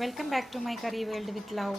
Welcome back to my curry world with love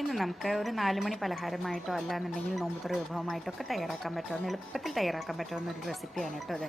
ഇന്ന് നമുക്ക് ഒരു നാലുമണി പലഹാരമായിട്ടോ അല്ലാന്നുണ്ടെങ്കിൽ നോമ്പുത്ര വിഭവമായിട്ടോ ഒക്കെ തയ്യാറാക്കാൻ പറ്റാവുന്ന എളുപ്പത്തിൽ തയ്യാറാക്കാൻ പറ്റുമെന്നൊരു റെസിപ്പിയാണ് കേട്ടോ അത്.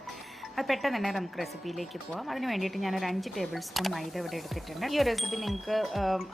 അത് പെട്ടെന്ന് തന്നെ നമുക്ക് റെസിപ്പിയിലേക്ക് പോകാം അതിന് വേണ്ടിയിട്ട് ഞാനൊരു അഞ്ച് ടേബിൾ സ്പൂൺ മൈദ ഇവിടെ എടുത്തിട്ടുണ്ട്. ഈ റെസിപ്പി നിങ്ങൾക്ക്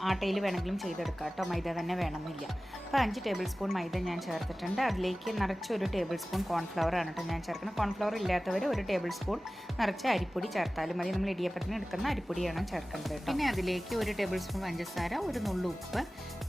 ആട്ടയിൽ വേണമെങ്കിലും ചെയ്തെടുക്കാം കേട്ടോ. മൈദ തന്നെ വേണമെന്നില്ല. അപ്പോൾ അഞ്ച് ടേബിൾ സ്പൂൺ മൈദ ഞാൻ ചേർത്തിട്ടുണ്ട്. അതിലേക്ക് നിറച്ച് ഒരു ടേബിൾ സ്പൂൺ കോൺഫ്ലവർ ആണ് കേട്ടോ ഞാൻ ചേർക്കുന്നത്. കോൺഫ്ലവർ ഇല്ലാത്തവർ ഒരു ടേബിൾ സ്പൂൺ നിറച്ച് അരിപ്പൊടി ചേർത്താലും മതി. നമ്മൾ ഇടിയപ്പത്തിന് എടുക്കുന്ന അരിപ്പൊടിയാണ് ചേർക്കേണ്ടത് കേട്ടോ. പിന്നെ അതിലേക്ക് ഒരു ടേബിൾ സ്പൂൺ പഞ്ചസാര ഒരു നുള്ളു ഉപ്പ്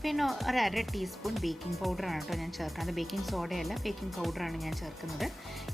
പിന്നെ ഒരു അര ടീസ്പൂൺ ബേക്കിംഗ് പൗഡർ ആണ് കേട്ടോ ഞാൻ ചേർക്കുന്നത്. ബേക്കിംഗ് സോഡയല്ല ബേക്കിംഗ് പൗഡറാണ് ഞാൻ ചേർക്കുന്നത്.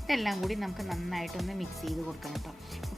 ഇതെല്ലാം കൂടി നമുക്ക് നന്നായിട്ടൊന്ന് മിക്സ് കൊടുക്കണം കേട്ടോ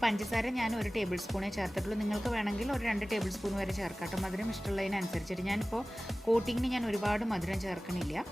പഞ്ചസാര ഞാൻ ഒരു ടേബിൾ സ്പൂണേ ചേർത്തിട്ടുള്ളൂ. നിങ്ങൾക്ക് വേണമെങ്കിൽ ഒരു രണ്ട് ടേബിൾ സ്പൂൺ വരെ ചേർക്കാം കേട്ടോ മധുരം ഇഷ്ടമുള്ളതിനനുസരിച്ചിട്ട് ഞാനിപ്പോൾ കോട്ടിങ്ങിന് ഞാൻ ഒരുപാട് മധുരം ചേർക്കണില്ല.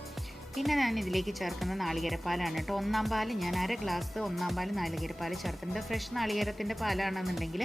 പിന്നെ ഞാൻ ഇതിലേക്ക് ചേർക്കുന്ന നാളികേരപ്പാലാണ് കേട്ടോ ഒന്നാം പാൽ ഞാൻ അര ഗ്ലാസ് ഒന്നാം പാൽ നാളികേരപ്പാൽ ചേർത്തിട്ടുണ്ട്. ഫ്രഷ് നാളികേരത്തിന്റെ പാലാണെന്നുണ്ടെങ്കിൽ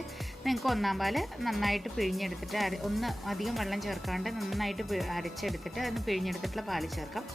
നിങ്ങൾക്ക് ഒന്നാം പാൽ നന്നായിട്ട് പിഴിഞ്ഞെടുത്തിട്ട് ഒന്ന് അധികം വെള്ളം ചേർക്കാണ്ട് നന്നായിട്ട് അരച്ചെടുത്തിട്ട് അതിന് പിഴിഞ്ഞെടുത്തിട്ടുള്ള പാൽ ചേർക്കാം.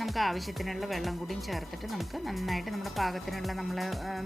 നമുക്ക് ആവശ്യത്തിനുള്ള വെള്ളം കൂടിയും ചേർത്തിട്ട് നമുക്ക് നന്നായിട്ട് നമ്മുടെ പാകത്തിനുള്ള നമ്മൾ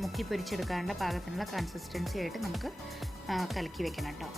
മുക്കി പൊരിച്ചെടുക്കാനുള്ള പാകത്തിനുള്ള കൺസിസ്റ്റൻസി ആയിട്ട് നമുക്ക് കലക്കി വെക്കണം കേട്ടോ.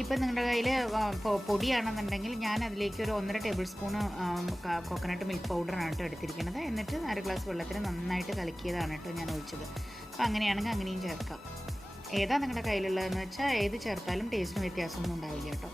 ഇപ്പം നിങ്ങളുടെ കയ്യിൽ പൊടിയാണെന്നുണ്ടെങ്കിൽ ഞാൻ അതിലേക്ക് ഒരു ഒന്നര ടേബിൾ സ്പൂൺ കോക്കനട്ട് മിൽക്ക് പൗഡറാണ് കേട്ടോ എടുത്തിരിക്കുന്നത്. എന്നിട്ട് അര ഗ്ലാസ് വെള്ളത്തിൽ നന്നായിട്ട് കലക്കിയതാണ് കേട്ടോ ഞാൻ ഒഴിച്ചത്. അപ്പോൾ അങ്ങനെയാണെങ്കിൽ അങ്ങനെയും ചേർക്കാം. ഏതാ നിങ്ങളുടെ കയ്യിലുള്ളതെന്ന് വെച്ചാൽ ഏത് ചേർത്താലും ടേസ്റ്റിന് വ്യത്യാസമൊന്നും ഉണ്ടാവില്ല കേട്ടോ.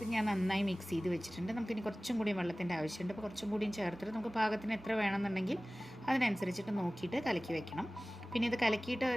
ഇപ്പം ഞാൻ നന്നായി മിക്സ് ചെയ്ത് വെച്ചിട്ടുണ്ട്. നമുക്ക് നമുക്കിനി കുറച്ചും കൂടി വെള്ളത്തിന്റെ ആവശ്യമുണ്ട്. അപ്പോൾ കുറച്ചും കൂടിയും ചേർത്തിട്ട് നമുക്ക് പാകത്തിന് എത്ര വേണമെന്നുണ്ടെങ്കിൽ അതിനനുസരിച്ചിട്ട് നോക്കിയിട്ട് കലക്കി വെക്കണം. പിന്നെ ഇത് കലക്കിയിട്ട്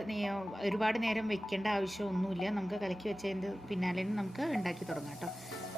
ഒരുപാട് നേരം വെക്കേണ്ട ആവശ്യമൊന്നുമില്ല. നമുക്ക് കലക്കി വെച്ചതിന്റെ പിന്നാലെ നമുക്ക് ഉണ്ടാക്കി തുടങ്ങാം കേട്ടോ.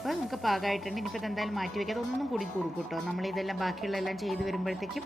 അപ്പോൾ നമുക്ക് പാകമായിട്ടുണ്ട്. ഇനിയിപ്പോൾ ഇത് എന്തായാലും മാറ്റി വയ്ക്കുക അതൊന്നും കൂടി കുറുക്കൂട്ടോ കേട്ടോ. നമ്മളിതെല്ലാം ബാക്കിയുള്ളതെല്ലാം ചെയ്ത് വരുമ്പോഴത്തേക്കും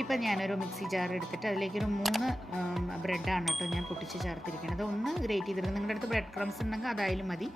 ഇപ്പം ഞാനൊരു മിക്സി ജാർ എടുത്തിട്ട് അതിലേക്കൊരു മൂന്ന് ബ്രെഡാണ് കേട്ടോ ഞാൻ പൊട്ടിച്ച് ചേർത്തിരിക്കുന്നത്. ഒന്ന് ഗ്രേറ്റ് ചെയ്തിരുന്നത് നിങ്ങളുടെ അടുത്ത് ബ്രെഡ് ക്രംസ് ഉണ്ടെങ്കിൽ അതായാലും മതി.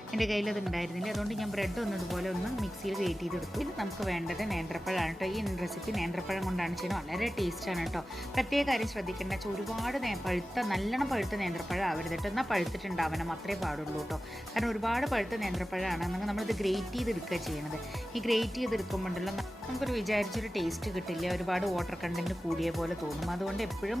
എന്റെ കയ്യിൽ അത് ഉണ്ടായിരുന്നില്ല. അതുകൊണ്ട് ഞാൻ ബ്രെഡ് ഒന്നും ഇതുപോലെ ഒന്ന് മിക്സിയിൽ ഗ്രേറ്റ് ചെയ്ത് ചെയ്തെടുത്തു. ഇത് നമുക്ക് വേണ്ടത് നേന്ത്രപ്പഴമാണ് കേട്ടോ. ഈ റെസിപ്പി നേന്ത്രപ്പഴം കൊണ്ടാണ് ചെയ്യുന്നത്. വളരെ ടേസ്റ്റാണ് കേട്ടോ. പ്രത്യേക കാര്യം ശ്രദ്ധിക്കേണ്ട വെച്ചാൽ ഒരുപാട് പഴുത്ത നല്ലോണം പഴുത്ത നേന്ത്രപ്പഴം ആവരുത് കേട്ടോ. എന്നാൽ പഴുത്തിട്ടുണ്ടാവണം. അത്രേ പാടുള്ളൂ കേട്ടോ. കാരണം ഒരുപാട് പഴുത്ത നേന്ത്രപ്പഴമാണെന്നെങ്കിൽ നമ്മളിത് ഗ്രേറ്റ് ചെയ്തെടുക്കുക ചെയ്യണത്. ഈ ഗ്രേറ്റ് ചെയ്തെടുക്കുമ്പോണ്ടല്ലോ നമുക്കൊരു വിചാരിച്ചൊരു ടേസ്റ്റ് കിട്ടില്ല. ഒരുപാട് വാട്ടർ കണ്ടന്റ് കൂടിയ പോലെ തോന്നും. അതുകൊണ്ട് എപ്പോഴും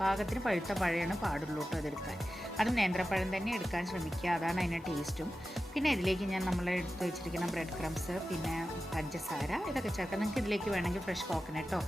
പാകത്തിന് പഴുത്ത പഴയാണ് പാടുള്ളൂ കേട്ടോ അതെടുക്കാൻ. അത് നേന്ത്രപ്പഴം തന്നെ എടുക്കാൻ ശ്രമിക്കുക. അതാണ് അതിന്റെ ടേസ്റ്റും പിന്നെ ഇതിലേക്ക് ഞാൻ നമ്മൾ എടുത്ത് വെച്ചിരിക്കുന്ന ബ്രെഡ് ക്രംസ് പിന്നെ പഞ്ചസാര ഇതൊക്കെ ചേർക്കാം. നിങ്ങൾക്ക് ഇതിലേക്ക് വേണമെങ്കിൽ ഫ്രഷ് കോക്കനട്ടോ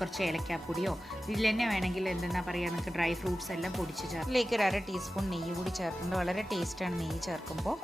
കുറച്ച് ഏലക്കാപ്പൊടിയോ ഇതിൽ തന്നെ വേണമെങ്കിൽ എന്തെന്നാ പറയുക നിങ്ങൾക്ക് ഡ്രൈ ഫ്രൂട്ട്സ് എല്ലാം പൊടിച്ച് ചേർക്കാം. ഇതിലേക്ക് ഒരു അര ടീസ്പൂൺ നെയ്യ് കൂടി ചേർക്കുന്നുണ്ട്. വളരെ ടേസ്റ്റാണ് നെയ്യ് ചേർക്കുമ്പോൾ.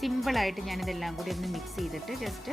സിമ്പിളായിട്ട് ഞാനിതെല്ലാം കൂടി ഒന്ന് മിക്സ് ചെയ്തിട്ട് ജസ്റ്റ്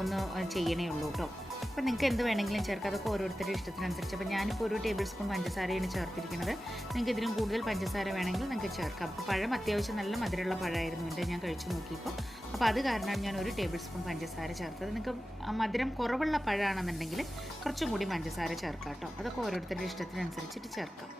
ഒന്ന് ചെയ്യണേ ഉള്ളൂ കേട്ടോ അപ്പോൾ നിങ്ങൾക്ക് എന്ത് വേണമെങ്കിലും ചേർക്കാം. അതൊക്കെ ഓരോരുത്തരുടെ ഇഷ്ടത്തിനനുസരിച്ച്. അപ്പോൾ ഞാനിപ്പോൾ ഒരു ടേബിൾ സ്പൂൺ പഞ്ചസാരയാണ് ചേർത്തിരിക്കുന്നത് നിങ്ങൾക്ക് ഇതിലും കൂടുതൽ പഞ്ചസാര വേണമെങ്കിൽ നിങ്ങൾക്ക് ചേർക്കാം. അപ്പോൾ പഴം അത്യാവശ്യം നല്ല മധുരമുള്ള പഴമായിരുന്നു എന്റെ. ഞാൻ കഴിച്ചു നോക്കിയപ്പോൾ അപ്പോൾ അത് കാരണമാണ് ഞാൻ ഒരു ടേബിൾ സ്പൂൺ പഞ്ചസാര ചേർത്തത്. നിങ്ങൾക്ക് മധുരം കുറവുള്ള പഴമാണെന്നുണ്ടെങ്കിൽ കുറച്ചും കൂടി പഞ്ചസാര ചേർക്കാം കേട്ടോ അതൊക്കെ ഓരോരുത്തരുടെ ഇഷ്ടത്തിനനുസരിച്ചിട്ട് ചേർക്കാം.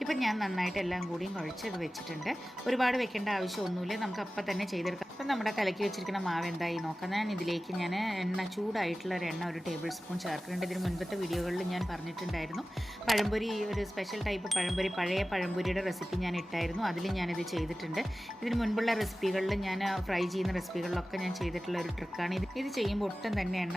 ഇപ്പം ഞാൻ നന്നായിട്ട് എല്ലാം കൂടിയും കുഴച്ച് വെച്ചിട്ടുണ്ട്. ഒരുപാട് വെക്കേണ്ട ആവശ്യമൊന്നുമില്ല. നമുക്ക് അപ്പം തന്നെ ചെയ്തെടുക്കാം. അപ്പം നമ്മുടെ കലക്കി വെച്ചിരിക്കുന്ന മാവ് എന്തായി? നോക്കാം. ഞാൻ ഇതിലേക്ക് ഞാൻ എണ്ണ ചൂടായിട്ടുള്ള ഒരു എണ്ണ ഒരു ടേബിൾ സ്പൂൺ ചേർക്കുന്നുണ്ട്. ഇതിന് മുൻപത്തെ വീഡിയോകളിൽ ഞാൻ പറഞ്ഞിട്ടുണ്ടായിരുന്നു. പഴംപൊരി ഒരു സ്പെഷ്യൽ ടൈപ്പ് പഴംപൊരി പഴയ പഴംപൊരിയുടെ റെസിപ്പി ഞാൻ ഇട്ടായിരുന്നു. അതിൽ ഞാനിത് ചെയ്തിട്ടുണ്ട്. ഇതിന് മുൻപുള്ള റെസിപ്പികളിൽ ഞാൻ ഫ്രൈ ചെയ്യുന്ന റെസിപ്പികളിലൊക്കെ ഞാൻ ചെയ്തിട്ടുള്ള ഒരു ട്രിക്കാണ് ഇത്. ഇത് ചെയ്യുമ്പോൾ ഒട്ടും തന്നെ എണ്ണ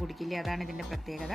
കുടിക്കില്ല. അതാണ് ഇതിന്റെ പ്രത്യേകത.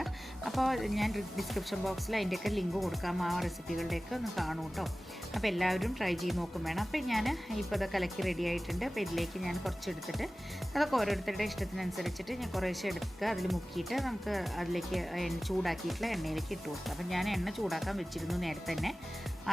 അപ്പോൾ ഞാൻ ഡിസ്ക്രിപ്ഷൻ ബോക്സിൽ അതിന്റെയൊക്കെ ലിങ്ക് കൊടുക്കാം ആ റെസിപ്പികളുടെയൊക്കെ ഒന്ന് കാണൂ കേട്ടോ അപ്പോൾ എല്ലാവരും ട്രൈ ചെയ്ത് നോക്കും വേണം. അപ്പോൾ ഞാൻ ഇപ്പോൾ അത് കലക്കി റെഡി ആയിട്ടുണ്ട്. അപ്പോൾ ഇതിലേക്ക് ഞാൻ കുറച്ച് എടുത്തിട്ട് അതൊക്കെ ഓരോരുത്തരുടെ ഇഷ്ടത്തിനനുസരിച്ചിട്ട് ഞാൻ കുറേശ്ശെ എടുക്കുക അതിൽ മുക്കിയിട്ട് നമുക്ക് അതിലേക്ക് ചൂടാക്കിയിട്ടുള്ള എണ്ണയിലേക്ക് ഇട്ട് കൊടുക്കുക അപ്പം ഞാൻ എണ്ണ ചൂടാക്കാൻ വെച്ചിരുന്നു നേരത്തെ തന്നെ.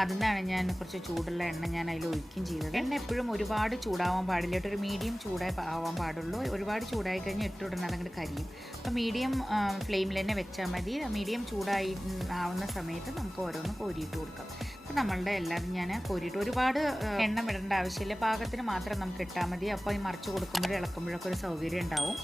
അതിനാണ് ഞാൻ കുറച്ച് ചൂടുള്ള എണ്ണ ഞാൻ അതിൽ ഒഴിക്കുകയും ചെയ്തത്. എണ്ണ എപ്പോഴും ഒരുപാട് ചൂടാവാൻ പാടില്ല. ഒരു മീഡിയം ചൂടായി ആവാൻ പാടുള്ളൂ. ഒരുപാട് ചൂടായി കഴിഞ്ഞാൽ ഇട്ട് ഉടനെ അതങ്ങോട്ട് കരിയും. അപ്പോൾ മീഡിയം ഫ്ലെയിമിൽ തന്നെ വെച്ചാൽ മതി. മീഡിയം ചൂടായി ആവുന്ന സമയത്ത് നമുക്ക് ഓരോന്ന് കോരിയിട്ട് കൊടുക്കാം. അപ്പോൾ നമ്മളുടെ എല്ലാവരും ഞാൻ കോരിയിട്ട് ഒരുപാട് എണ്ണ ഇടേണ്ട ആവശ്യമില്ല. പാകത്തിന് മാത്രം നമുക്ക് ഇട്ടാൽ മതി. അപ്പോൾ ഈ മറിച്ച് കൊടുക്കുമ്പോഴും ഇളക്കുമ്പോഴൊക്കെ ഒരു സൗകര്യം ഉണ്ടാവും.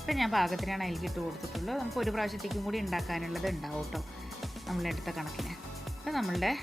ഇപ്പം ഞാൻ പാകത്തിനാണ് അതിലേക്ക് ഇട്ട് കൊടുത്തിട്ടുള്ളത്. നമുക്ക് ഒരു പ്രാവശ്യത്തേക്കും കൂടി ഉണ്ടാക്കാനുള്ളത് ഉണ്ടാവും കേട്ടോ നമ്മളെടുത്ത കണക്കിന്. അപ്പോൾ നമ്മളുടെ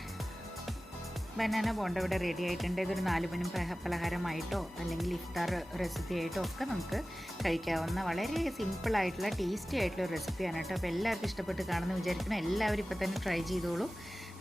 ബനാന ബോണ്ട ഇവിടെ റെഡി ആയിട്ടുണ്ട്. ഇതൊരു നാല് മണി പലഹ- പലഹാരമായിട്ടോ അല്ലെങ്കിൽ ഇഫ്താർ റെസിപ്പി ആയിട്ടോ ഒക്കെ നമുക്ക് കഴിക്കാവുന്ന വളരെ സിമ്പിൾ ആയിട്ടുള്ള ടേസ്റ്റി ആയിട്ടുള്ള റെസിപ്പിയാണ് കേട്ടോ അപ്പോൾ എല്ലാവർക്കും ഇഷ്ടപ്പെട്ട് കാണുമെന്ന് വിചാരിക്കണം എല്ലാവരും ഇപ്പോൾ തന്നെ ട്രൈ ചെയ്തോളൂ.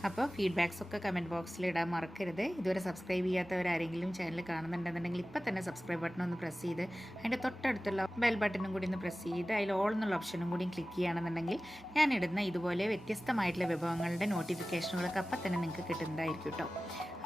അപ്പോൾ ഫീഡ്ബാക്സ് ഒക്കെ കമന്റ് ബോക്സിൽ ഇടാൻ മറക്കരുത്. ഇതുവരെ സബ്സ്ക്രൈബ് ചെയ്യാത്തവരാരെങ്കിലും ചാനൽ കാണുന്നുണ്ടെന്നുണ്ടെങ്കിൽ ഇപ്പോൾ തന്നെ സബ്സ്ക്രൈബ് ബട്ടൺ ഒന്ന് പ്രസ് ചെയ്ത് അതിന്റെ തൊട്ടടുത്തുള്ള ബെൽ ബട്ടണും കൂടി ഒന്ന് പ്രസ് ചെയ്ത് അതിൽ ഓൾ എന്നുള്ള ഓപ്ഷനും കൂടി ക്ലിക്ക് ചെയ്യുകയാണെന്നുണ്ടെങ്കിൽ ഞാൻ ഇടുന്ന ഇതുപോലെ വ്യത്യസ്തമായിട്ടുള്ള വിഭവങ്ങളുടെ നോട്ടിഫിക്കേഷനുകളൊക്കെ അപ്പം തന്നെ നിങ്ങൾക്ക് കിട്ടുന്നതായിരിക്കും കേട്ടോ.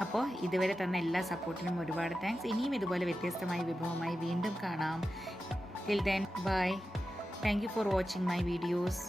അപ്പോൾ ഇതുവരെ തന്ന എല്ലാ സപ്പോർട്ടിനും ഒരുപാട് താങ്ക്സ് ഇനിയും ഇതുപോലെ വ്യത്യസ്തമായ വിഭവമായി വീണ്ടും കാണാം. Till then bye thank you for watching my videos